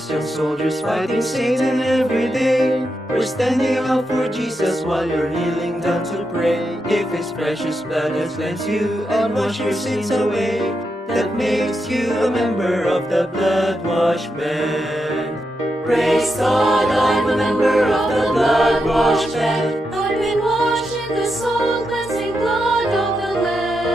Christian soldiers fighting Satan every day. We're standing up for Jesus while you're kneeling down to pray. If His precious blood has cleansed you and washed your sins away, that makes you a member of the blood washed band. Praise God, I'm a member of the blood washed band.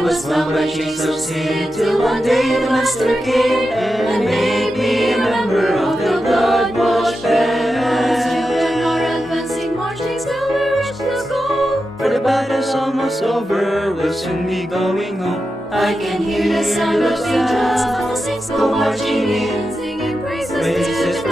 I was chains of sin till one day the Master came and made me a member of the blood washed As children band. are advancing, marching reach the goal. For the battle's almost over, we'll soon be going home. I can hear the sound of angels as the saints go marching in. singing praises, Praises, to the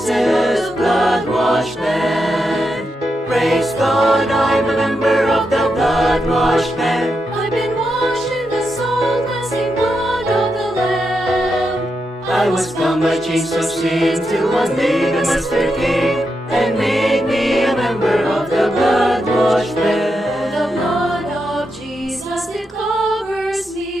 I was bound by chains of sin till one day the Master came and made me a member of the blood washed The blood of Jesus, it covers me,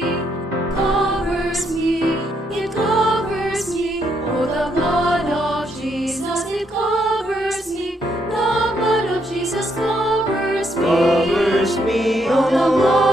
covers me, it covers me. Oh, the blood of Jesus, it covers me. The blood of Jesus covers me. Covers me, Oh, the blood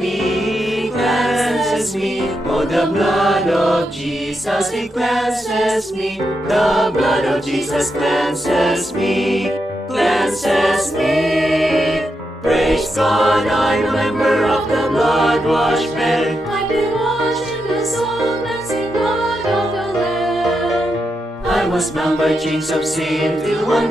me, cleanses me. Oh, the blood of Jesus, it cleanses me. The blood of Jesus cleanses me, cleanses me. Praise God, I'm a member of the blood washed band. I've been washed in the soul cleansing blood of the Lamb. I was bound by chains of sin till one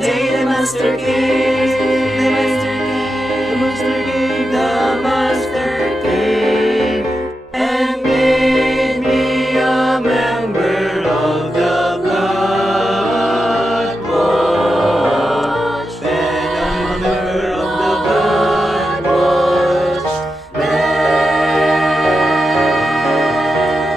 day the Master came. The Master came. The Master came.